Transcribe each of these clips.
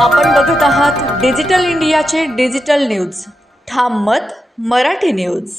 आपण बघत आहात डिजिटल इंडियाचे डिजिटल न्यूज. ठाम मत मराठी न्यूज.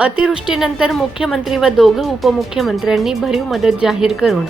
अतिवृष्टीनंतर मुख्यमंत्री व दोघं उपमुख्यमंत्र्यांनी भरीव मदत जाहीर करून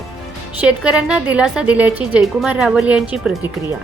शेतकऱ्यांना दिलासा दिल्याची जयकुमार रावल यांची प्रतिक्रिया.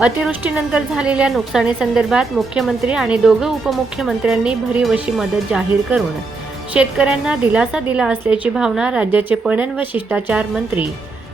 अतिवृष्टीनंतर झालेल्या नुकसानीसंदर्भात मुख्यमंत्री आणि दोघं उपमुख्यमंत्र्यांनी भरीव अशी मदत जाहीर करून शेतकऱ्यांना दिलासा दिला असल्याची भावना राज्याचे पणन व शिष्टाचार मंत्री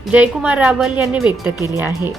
जयकुमार रावल यांनी व्यक्त केली आहे.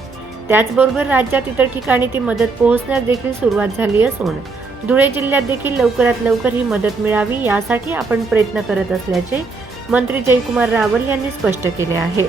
त्याचबरोबर राज्यात इतर ठिकाणी ती मदत पोहोचण्यास देखील सुरुवात झाली असून धुळे जिल्ह्यात देखील लवकरात लवकर ही मदत मिळावी यासाठी आपण प्रयत्न करत असल्याचे मंत्री जयकुमार रावल यांनी स्पष्ट केले आहे.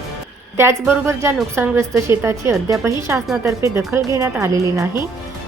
त्याचबरोबर ज्या नुकसानग्रस्त शेताची अद्यापही शासनातर्फे दखल घेण्यात आलेली नाही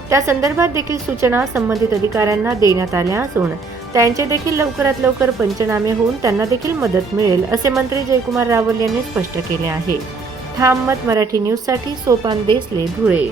त्या संदर्भात देखील सूचना संबंधित अधिकाऱ्यांना देण्यात आल्या असून त्यांचे देखील लवकरात लवकर पंचनामे होऊन त्यांना देखील मदत मिळेल असे मंत्री जयकुमार रावल यांनी स्पष्ट केले आहे. ठाम मत मराठी न्यूजसाठी सोपान देसले धुळे.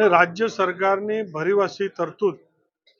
राज्य सरकारने भरिवासी तरतूद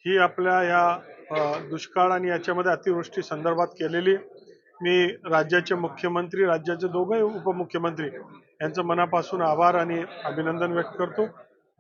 ही आपल्या या दुष्काळ आणि याच्यामध्ये अतिवृष्टी संदर्भात केलेली. आहे. मी राज्याचे मुख्यमंत्री राज्याचे दोघंही उपमुख्यमंत्री यांचं मनापासून आभार आणि अभिनंदन व्यक्त करतो.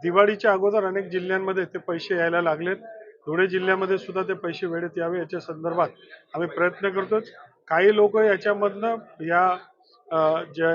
दिवाळीच्या अगोदर अनेक जिल्ह्यांमध्ये ते पैसे यायला लागलेत. धुळे जिल्ह्यामध्ये सुद्धा ते पैसे वेळेत यावे याच्या संदर्भात आम्ही प्रयत्न करतोच. काही लोक याच्यामधनं या ज्या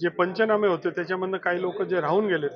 जे पंचनामे होते त्याच्यामधनं काही लोक जे राहून गेलेत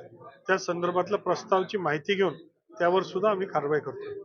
त्या संदर्भातल्या प्रस्तावची माहिती घेऊन त्यावर सुद्धा आम्ही कारवाई करतो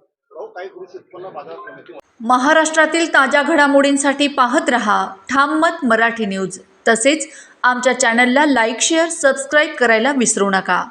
महाराष्ट्रातील ताज्या घडामोडींसाठी पाहत रहा ठाम मत मराठी न्यूज. तसेच आमच्या चॅनलला लाईक शेअर सबस्क्राईब करायला विसरू नका.